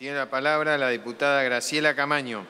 Tiene la palabra la diputada Graciela Camaño.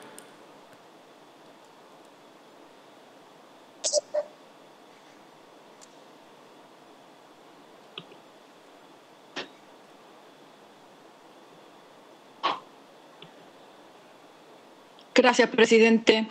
Gracias, presidente.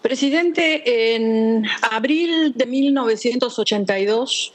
Presidente, en abril de 1982,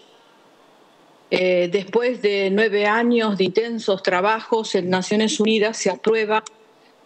eh, después de nueve años de intensos trabajos en Naciones Unidas, se aprueba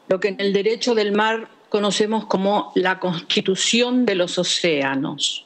lo que en el derecho del mar conocemos como la Constitución de los Océanos.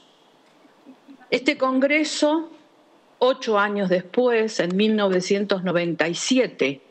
Este Congreso, ocho años después, en 1997,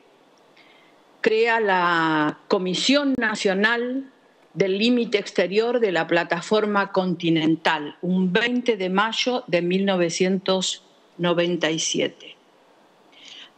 crea la Comisión Nacional del Límite Exterior de la Plataforma Continental, un 20 de mayo de 1997.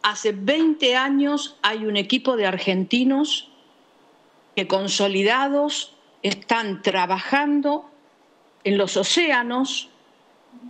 Hace 20 años hay un equipo de argentinos que consolidados están trabajando en los océanos,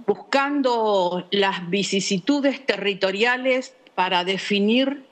buscando las vicisitudes territoriales para definir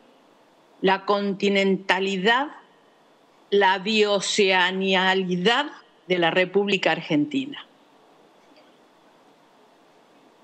la continentalidad, la bioceanialidad de la República Argentina.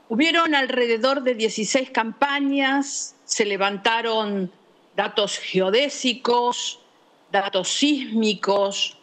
Hubieron alrededor de 16 campañas, se levantaron datos geodésicos, datos sísmicos,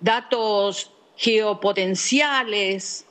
datos geopotenciales,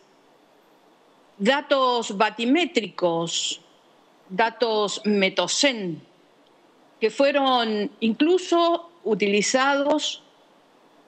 datos batimétricos, datos metocen, que fueron incluso utilizados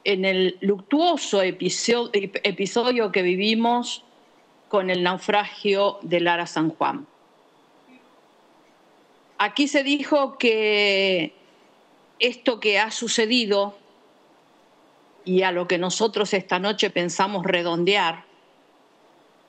en el luctuoso episodio, que vivimos con el naufragio de Lara San Juan. Aquí se dijo que esto que ha sucedido y a lo que nosotros esta noche pensamos redondear,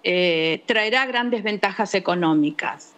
eh, traerá grandes ventajas económicas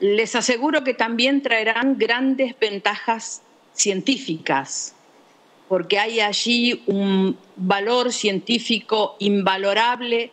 les aseguro que también traerán grandes ventajas científicas, porque hay allí un valor científico invalorable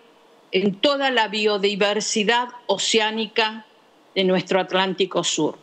en toda la biodiversidad oceánica de nuestro Atlántico Sur.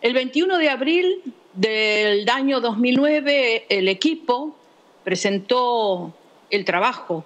El 21 de abril del año 2009, el equipo presentó el trabajo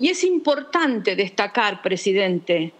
y es importante destacar, presidente,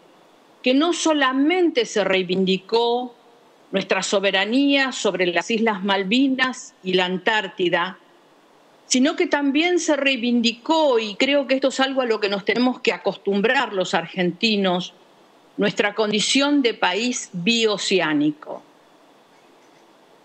que no solamente se reivindicó nuestra soberanía sobre las Islas Malvinas y la Antártida, sino que también se reivindicó, y creo que esto es algo a lo que nos tenemos que acostumbrar los argentinos, nuestra condición de país bioceánico.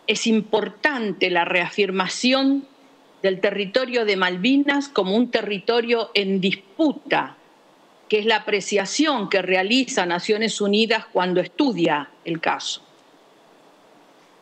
Es importante la reafirmación del territorio de Malvinas como un territorio en disputa, que es la apreciación que realiza Naciones Unidas cuando estudia el caso.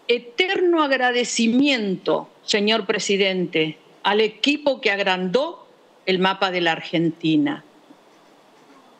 Eterno agradecimiento, señor presidente, al equipo que agrandó el mapa de la Argentina,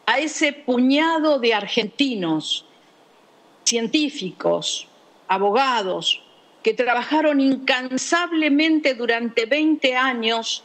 a ese puñado de argentinos, científicos, abogados, que trabajaron incansablemente durante 20 años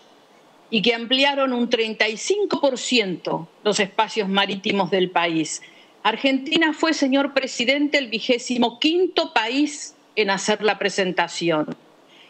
y que ampliaron un 35% los espacios marítimos del país. Argentina fue, señor presidente, el vigésimo quinto país en hacer la presentación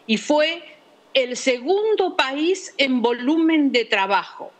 y fue el segundo país en volumen de trabajo.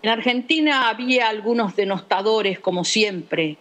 En Argentina había algunos denostadores, como siempre,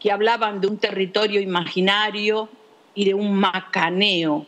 que hablaban de un territorio imaginario y de un macaneo.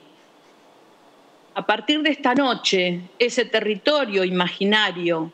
A partir de esta noche, ese territorio imaginario,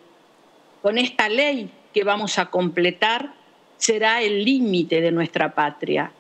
con esta ley que vamos a completar, será el límite de nuestra patria,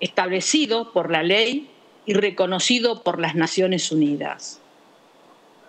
establecido por la ley y reconocido por las Naciones Unidas.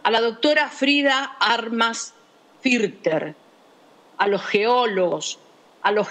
A la doctora Frida Armas Firter, a los geólogos, a los,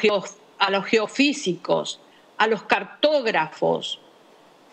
a los geofísicos, a los cartógrafos,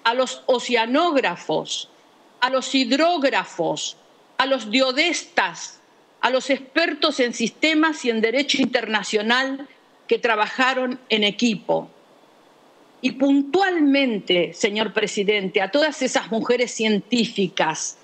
a los oceanógrafos, a los hidrógrafos, a los diodestas, a los expertos en sistemas y en derecho internacional que trabajaron en equipo. Y puntualmente, señor presidente, a todas esas mujeres científicas,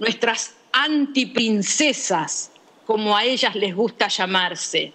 nuestras antiprincesas, como a ellas les gusta llamarse,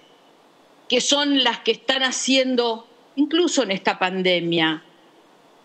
que son las que están haciendo incluso en esta pandemia,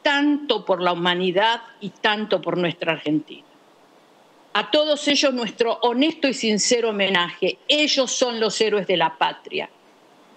tanto por la humanidad y tanto por nuestra Argentina. A todos ellos nuestro honesto y sincero homenaje. Ellos son los héroes de la patria.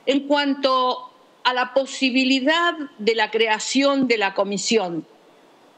En cuanto a la posibilidad de la creación de la comisión,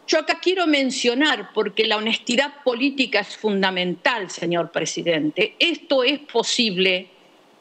yo acá quiero mencionar, porque la honestidad política es fundamental, señor presidente, esto es posible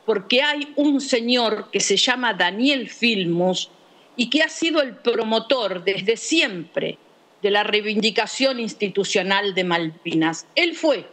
porque hay un señor que se llama Daniel Filmus y que ha sido el promotor desde siempre de la reivindicación institucional de Malvinas. Él fue,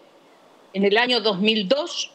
en el año 2002,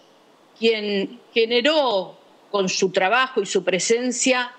quien generó con su trabajo y su presencia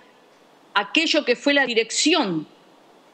aquello que fue la dirección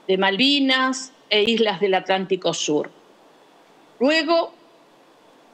de Malvinas e islas del Atlántico Sur. Luego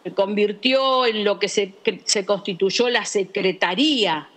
se convirtió en lo que se, se constituyó la Secretaría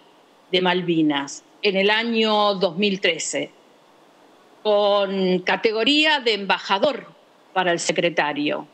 de Malvinas en el año 2013, con categoría de embajador para el secretario.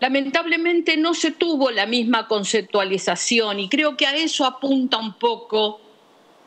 Lamentablemente no se tuvo la misma conceptualización y creo que a eso apunta un poco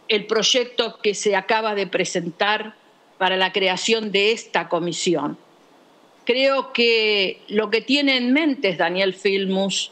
el proyecto que se acaba de presentar para la creación de esta comisión. Creo que lo que tiene en mente Daniel Filmus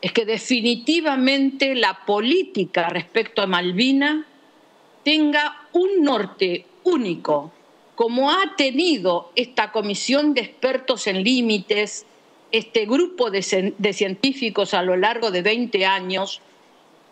es que definitivamente la política respecto a Malvina tenga un norte único, como ha tenido esta comisión de expertos en límites, este grupo de, de, científicos a lo largo de 20 años,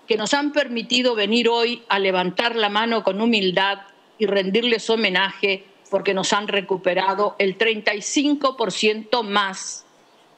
que nos han permitido venir hoy a levantar la mano con humildad y rendirles homenaje porque nos han recuperado el 35% más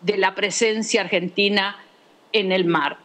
de la presencia argentina en el mar.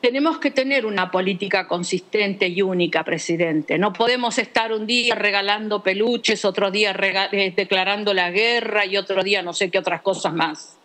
Tenemos que tener una política consistente y única, presidente. No podemos estar un día regalando peluches, otro día eh, declarando la guerra y otro día no sé qué otras cosas más.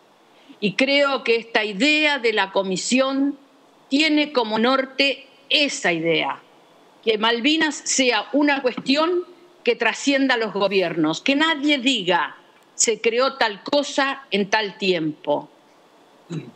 Y creo que esta idea de la comisión tiene como norte esa idea, que Malvinas sea una cuestión que trascienda los gobiernos, que nadie diga se creó tal cosa en tal tiempo,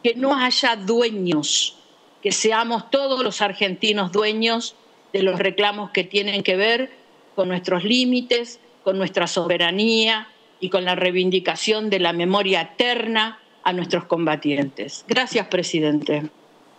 que no haya dueños, que seamos todos los argentinos dueños de los reclamos que tienen que ver con nuestros límites, con nuestra soberanía y con la reivindicación de la memoria eterna a nuestros combatientes. Gracias, presidente.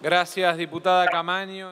Gracias, diputada Camaño.